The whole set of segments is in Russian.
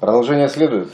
Продолжение следует.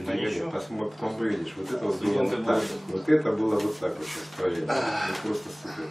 Да блин, ничего. посмотрим, потом выглядишь. Вот это вот было вот так. Вот это было вот так вот сейчас проверено. Ну, просто супер.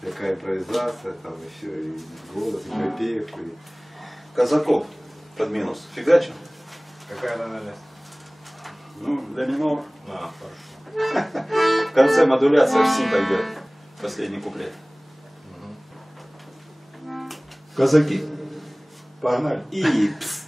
Такая импровизация, там и все, и голос, и припев, и... Казаков под минус. Фигачим? Какая тональность? Ну, для минор. А, хорошо. В конце модуляция в си пойдет. Последний куплет. Казаки. Погнали. И пс.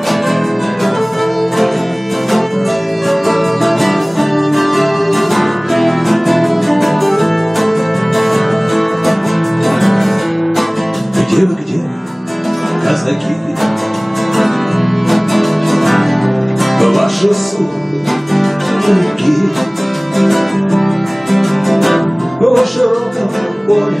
Поле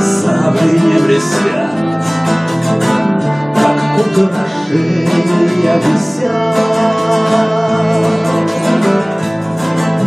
сабли не блестят Как украшения висят.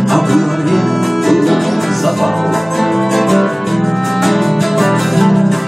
А в голове был запал.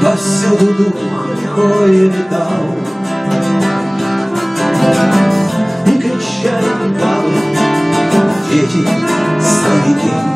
Повсюду дух лихой летал И кричали бабы, дети, старики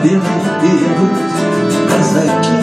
С победой едут казаки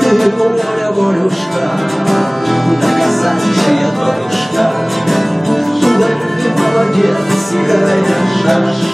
ты, воля, волюшка, да казачья долюшка Да ты молодец, горя шашки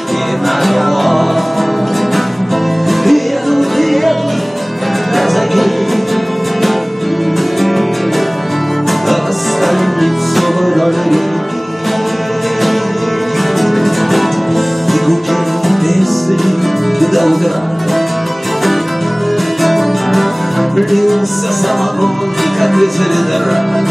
как из ведра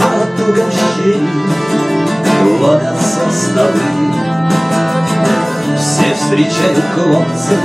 А от угощений ломятся столы все встречают хлопцев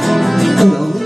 голы.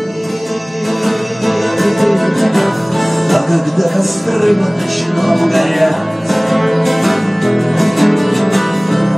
А когда костры по ночному горят,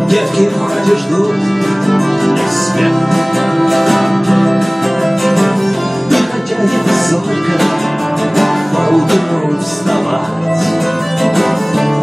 Девки в хате ждут, не спят. И хотя им зорко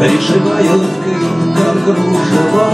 Пришивают крепко кружева.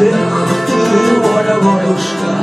Эх ты, воля, волюшка,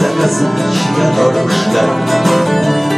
да казачья долюшка,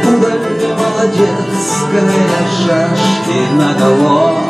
Удали молодецкая шашки на голову.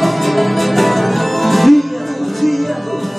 Едут, едут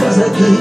казаки,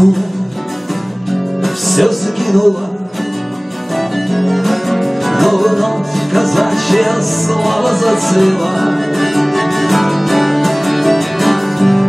Кому все закинула но вновь казачья слава зацвела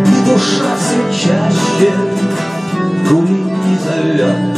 И душа все чаще курить зовет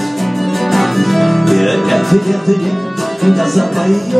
И опять нет, нет, да запоет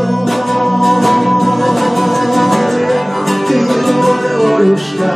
ты, воля, волюшка,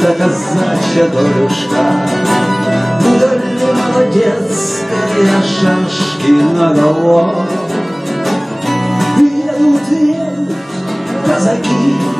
да казачья долюшка Молодецкая шашки на голову. Едут, едут казаки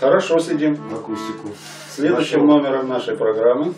Хорошо сидим. в акустику. Следующим Нашел. номером нашей программы.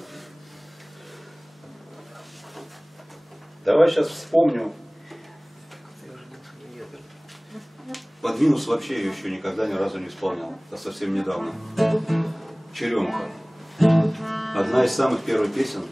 Давай сейчас вспомню. Под минус вообще ее еще никогда ни разу не исполнял. Это совсем недавно. Черемуха. Одна из самых первых песен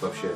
вообще.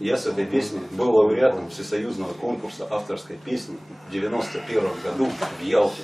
Я с этой песней был лауреатом всесоюзного конкурса авторской песни в 91 году в Ялте,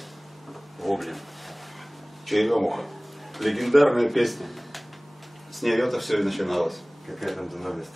в Облин. Черемуха. Легендарная песня. С нее это все и начиналось. Какая там тональность?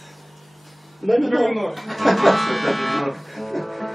Да, минор.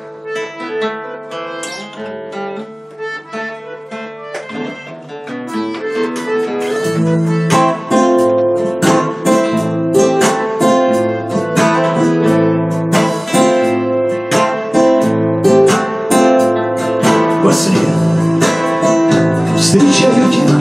тихо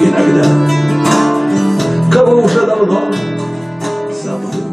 иногда, Кого уже давно забыл.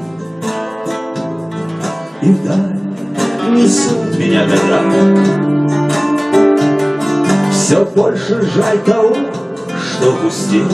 И вдаль несут меня года. Все больше жаль того, что пустил.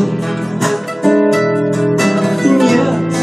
Нет,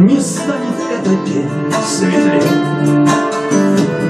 не станет эта день светлее.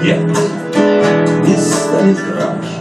Нет, не станет краше,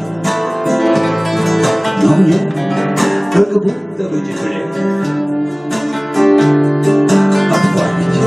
мне как будто бы теплее от памяти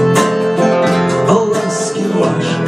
о ласке вашей.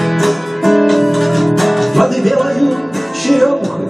Под белою черемухой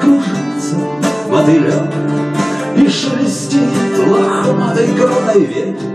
кружится мотылек и шелестит лохматой кроной ветер.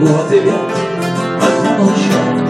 А на его ответ одно молчание.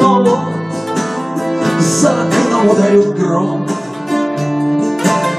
Но вот за окном ударил гром,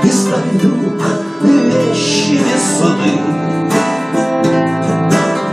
И стали вдруг вещи весны.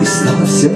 И снова все,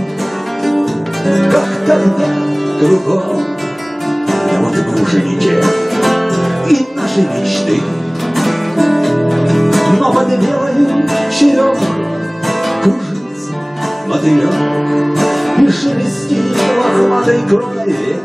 как тогда, кругом. Мотылек И шелестит лохматой кроной ветер.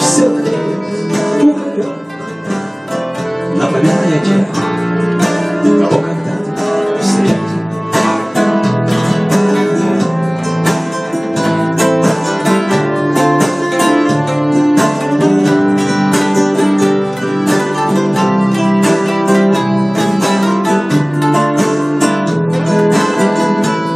Все тлеет уголек, напоминая тех,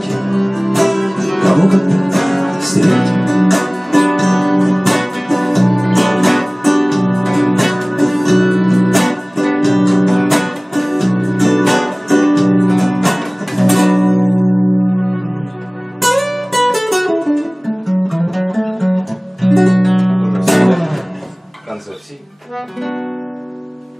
Тех, кого когда.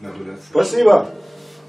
Надуляться. Спасибо.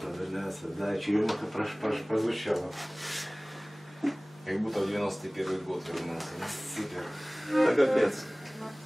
Надуляться. Да, черемуха прош- прош- прозвучала. Как будто в 91 год вернулся. Супер. Да капец.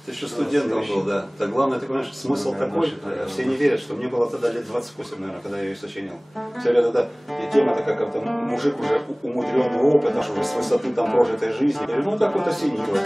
Ты еще студентом был, да. Так главное, ты понимаешь, смысл Да, такой, наши, да, все да. не верят, что мне было тогда лет 28, наверное, когда я ее сочинил. Все говорят, тогда и тема такая, как там мужик уже умудренный опыт, аж уже с высоты там прожитой жизни. Я говорю, ну так вот осенило.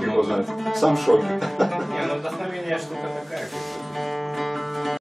Его знает. Сам в шоке.